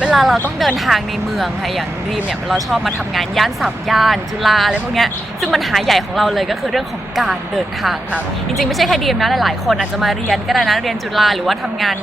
เวลาเราต้องเดินทางในเมืองค่ะอย่างดีมเนี่ยเราชอบมาทำงานย่านสามย่าน จุฬาอะไรพวกเนี้ยซึ่งปัญหาใหญ่ของเราเลยก็คือเรื่องของการเดินทางค่ะจริงๆไม่ใช่แค่ดีมนะหลายๆคนอาจจะมาเรียนก็ได้นะเรียนจุฬาหรือว่าทำงาน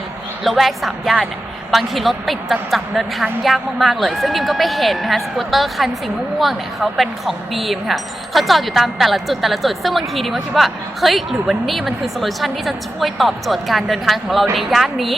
ละแวกสามย่านเนี่ย บางทีรถติดจัดจัดๆเดินทางยากมากๆเลย ซึ่งดีมก็ไปเห็นนะคะสกูตเตอร์คันสีม่วงเนี่ยเขาเป็นของบีมค่ะเขาจอดอยู่ตามแต่ละจุดแต่ละจุด ซึ่งบางทีดีมก็คิดว่าเฮ้ยหรือวันนี้มันคือโซลูชันที่จะช่วยตอบโจทย์การเดินทางของเราในย่านนี้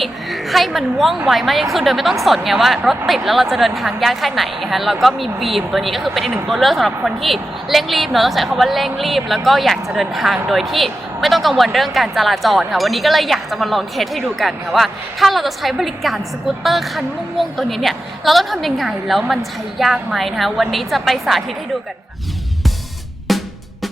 ให้มันว่องไวมากยิ่งขึ้นโดยไม่ต้องสนไงว่ารถติดแล้วเราจะเดินทางยากแค่ไหนนะคะแล้วก็มีบีมตัวนี้ก็คือเป็นอีกหนึ่งตัวเลือกสำหรับคนที่เร่งรีบเนอะต้องใช้คำว่าเร่งรีบ แล้วก็อยากจะเดินทางโดยที่ไม่ต้องกังวลเรื่องการจราจรค่ะ วันนี้ก็เลยอยากจะมาลองเทสให้ดูกันค่ะว่า ถ้าเราจะใช้บริการสกูตเตอร์คันม่วงๆตัวนี้เนี่ยเราต้องทำยังไงแล้วมันใช้ยากไหมนะคะวันนี้จะไปสาธิตให้ดูกันค่ะ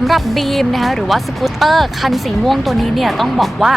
สำหรับบีมนะคะหรือว่าสกูตเตอร์คันสีม่วงตัวนี้เนี่ยต้องบอกว่า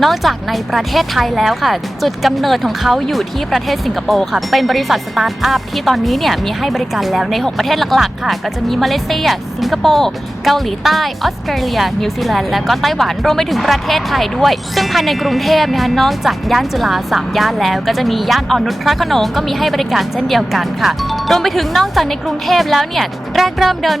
นอกจากในประเทศไทยแล้วค่ะ จุดกำเนิดของเขาอยู่ที่ประเทศสิงคโปร์ค่ะ เป็นบริษัทสตาร์ทอัพที่ตอนนี้เนี่ยมีให้บริการแล้วใน 6 ประเทศหลักๆ ค่ะ ก็จะมีมาเลเซีย สิงคโปร์เกาหลีใต้ ออสเตรเลีย นิวซีแลนด์และก็ไต้หวันรวมไปถึงประเทศไทยด้วย ซึ่งภายในกรุงเทพนะคะนอกจากย่านจุฬาสามย่านแล้ว ก็จะมีย่านอ่อนนุชพระขนงก็มีให้บริการเช่นเดียวกันค่ะรวมไปถึงนอกจากในกรุงเทพแล้วเนี่ยแรกเริ่มเดิน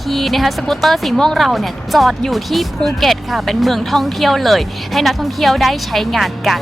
ทีนะคะสกูตเตอร์สีม่วงเราเนี่ยจอดอยู่ที่ภูเก็ตค่ะ เป็นเมืองท่องเที่ยวเลย ให้นักท่องเที่ยวได้ใช้งานกัน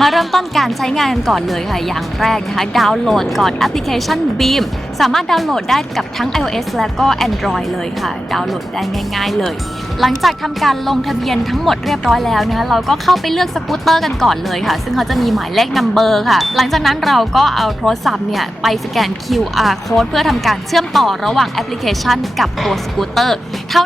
มาเริ่มต้นการใช้งานกันก่อนเลยค่ะ อย่างแรกนะคะ ดาวน์โหลดก่อนแอปพลิเคชัน Beam สามารถดาวน์โหลดได้กับทั้ง iOS และก็ Android เลยค่ะ ดาวน์โหลดได้ง่าย ๆ เลย หลังจากทำการลงทะเบียนทั้งหมดเรียบร้อยแล้วนะคะ เราก็เข้าไปเลือกสกูตเตอร์กันก่อนเลยค่ะ ซึ่งเขาจะมีหมายเลขนัมเบอร์ค่ะ หลังจากนั้นเราก็เอาโทรศัพท์เนี่ยไปสแกน QR code เพื่อทำการเชื่อมต่อระหว่างแอปพลิเคชัน กับตัวสกูตเตอร์ เท่า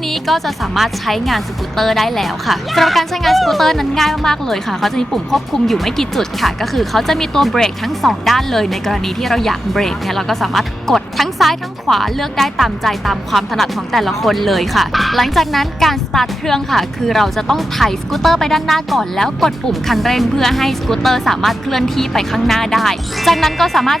นี้ก็จะสามารถใช้งานสกูตเตอร์ได้แล้วค่ะสำหรับการใช้งานสกูตเตอร์นั้นง่ายมากๆเลยค่ะ เขาจะมีปุ่มควบคุมอยู่ไม่กี่จุดค่ะ ก็คือเขาจะมีตัวเบรกทั้งสองด้านเลย ในกรณีที่เราอยากเบรกเนี่ยเราก็สามารถกดทั้งซ้ายทั้งขวาเลือกได้ตามใจตามความถนัดของแต่ละคนเลยค่ะ หลังจากนั้นการสตาร์ทเครื่องค่ะ คือเราจะต้องไถสกูตเตอร์ไปด้านหน้าก่อน แล้วกดปุ่มคันเร่งเพื่อให้สกูตเตอร์สามารถเคลื่อนที่ไปข้างหน้าได้ จากนั้นก็สามารถ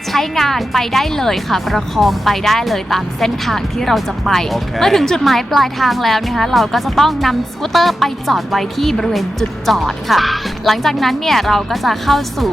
ใช้งานไปได้เลยค่ะ ประคองไปได้เลยตามเส้นทางที่เราจะไปโอเคเมื่อถึงจุดหมายปลายทางแล้วนะคะเราก็จะต้องนำสกูตเตอร์ไปจอดไว้ที่บริเวณจุดจอดค่ะ หลังจากนั้นเนี่ยเราก็จะเข้าสู่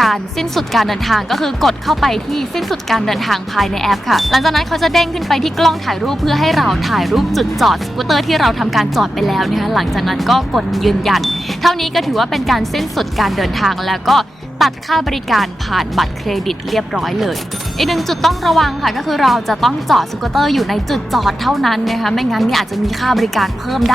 การสิ้นสุดการเดินทางก็คือกดเข้าไปที่สิ้นสุดการเดินทางภายในแอปค่ะ หลังจากนั้นเขาจะเด้งขึ้นไปที่กล้องถ่ายรูปเพื่อให้เราถ่ายรูปจุดจอดสกูตเตอร์ที่เราทำการจอดไปแล้วนะคะหลังจากนั้นก็กดยืนยัน เท่านี้ก็ถือว่าเป็นการสิ้นสุดการเดินทางแล้วก็ตัดค่าบริการผ่านบัตรเครดิตเรียบร้อยเลย อีกหนึ่งจุดต้องระวังค่ะ ก็คือเราจะต้องจอดสกูตเตอร์อยู่ในจุดจอดเท่านั้นนะคะไม่งั้นเนี่ยอาจจะมีค่าบริการเพิ่มไ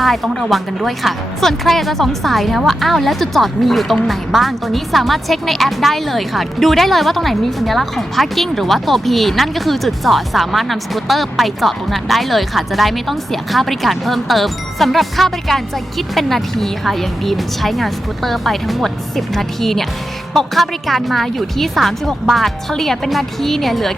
ด้ต้องระวังกันด้วยค่ะ ส่วนใครอาจจะสงสัยนะว่าอ้าวแล้วจุดจอดมีอยู่ตรงไหนบ้าง ตัวนี้สามารถเช็คในแอปได้เลยค่ะ ดูได้เลยว่าตรงไหนมีสัญลักษณ์ของ parking หรือว่าตัว P นั่นก็คือจุดจอดสามารถนำสกูตเตอร์ไปจอดตรงนั้นได้เลยค่ะ จะได้ไม่ต้องเสียค่าบริการเพิ่มเติมสำหรับค่าบริการจะคิดเป็นนาทีค่ะ อย่างดีมใช้งานสกูตเตอร์ไปทั้งหมด 10 นาทีเนี่ยตกค่าบริการมาอยู่ที่ 36 บาท เฉลี่ยเป็นนาทีเนี่ยเหลือ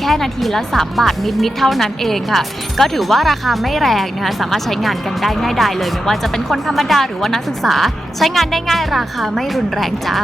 แค่นาทีละ 3 บาทนิดๆเท่านั้นเองค่ะ ก็ถือว่าราคาไม่แรงนะคะสามารถใช้งานกันได้ง่ายดายเลย ไม่ว่าจะเป็นคนธรรมดาหรือว่านักศึกษา ใช้งานได้ง่ายราคาไม่รุนแรงจ้า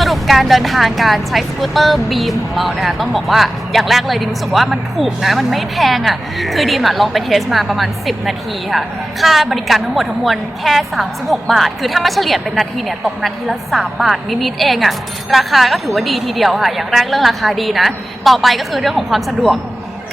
สรุปการเดินทางการใช้สกูตเตอร์บีมของเรานะคะต้องบอกว่าอย่างแรกเลยดิมรู้สึกว่ามันถูกนะ มันไม่แพงอะ่ะ คือดีมอะลองไปเทสมาประมาณ 10 นาทีค่ะ ค่าบริการทั้งหมดทั้งมวลแค่ 36 บาท คือถ้ามาเฉลี่ยเป็นนาทีเนี่ยตกนาทีละ 3 บาทนิดๆเองอะ่ะ ราคาก็ถือว่าดีทีเดียวค่ะ อย่างแรกเรื่องราคาดีนะ ต่อไปก็คือเรื่องของความสะดวก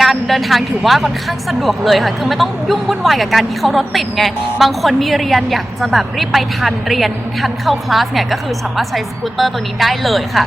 การเดินทางถือว่าค่อนข้างสะดวกเลยค่ะ คือไม่ต้องยุ่งวุ่นวายกับการที่เขารถติดไง บางคนมีเรียนอยากจะแบบรีบไปทันเรียนทันเข้าคลาสเนี่ยก็คือสามารถใช้สกูตเตอร์ตัวนี้ได้เลยค่ะ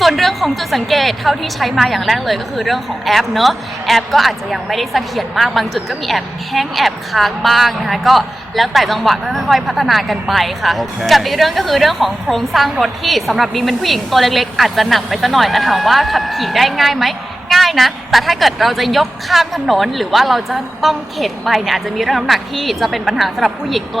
ส่วนเรื่องของจุดสังเกตเท่าที่ใช้มาอย่างแรกเลยก็คือเรื่องของแอปเนอะแอปก็อาจจะยังไม่ได้เสถียรมากบางจุดก็มีแอบแห้งแอบค้างบ้างนะคะก็แล้วแต่จังหวะก็ค่อยๆพัฒนากันไปค่ะโอเคกับอีกเรื่องก็คือเรื่องของโครงสร้างรถที่สำหรับบีมเป็นผู้หญิงตัวเล็กๆ อาจจะหนักไปสักหน่อยแต่ถามว่าขับขี่ได้ง่ายไหมง่าย นะ แต่ถ้าเกิดเราจะยกข้ามถนน หรือว่าเราจะต้องเข็นไปเนี่ยอาจจะมีเรื่องน้ำหนักที่จะเป็นปัญหาสำหรับผู้หญิงตั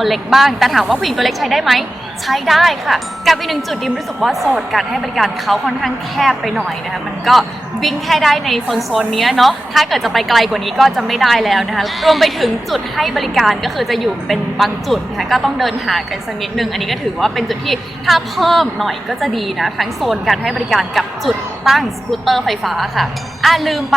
วเล็กบ้าง แต่ถามว่าผู้หญิงตัวเล็กใช้ได้ไหม ใช้ได้ค่ะ กับอีกหนึ่งจุดดิมรู้สึกว่าโซนการให้บริการเขาค่อนข้างแคบไปหน่อยนะคะมันก็วิ่งแค่ได้ในโซนโซนนี้เนาะถ้าเกิดจะไปไกลกว่านี้ก็จะไม่ได้แล้วนะคะรวมไปถึงจุดให้บริการก็คือจะอยู่เป็นบางจุดนะคะก็ต้องเดินหากันสักนิดนึงอันนี้ก็ถือว่าเป็นจุดที่ถ้าเพิ่มหน่อยก็จะดีนะทั้งโซนการให้บริการกับจุดตั้งสกูตเตอร์ไฟฟ้าค่ะอ่าลืมไป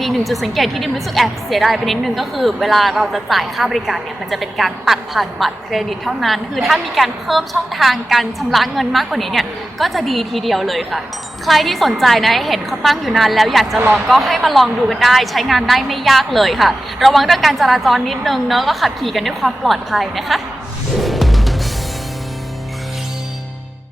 มีหนึ่งจุดสังเกตที่ดิมรู้สึกแอบเสียดายไปนิดนึงก็คือ เวลาเราจะจ่ายค่าบริการเนี่ยมันจะเป็นการตัดผ่านบัตรเครดิตเท่านั้น คือถ้ามีการเพิ่มช่องทางการชำระเงินมากกว่านี้เนี่ยก็จะดีทีเดียวเลยค่ะ ใครที่สนใจนะเห็นเขาตั้งอยู่นานแล้วอยากจะลองก็ให้มาลองดูกันได้ ใช้งานได้ไม่ยากเลยค่ะ ระวังเรื่องการจราจรนิดนึงเนอะก็ขับขี่กันด้วยความปลอดภัยนะคะ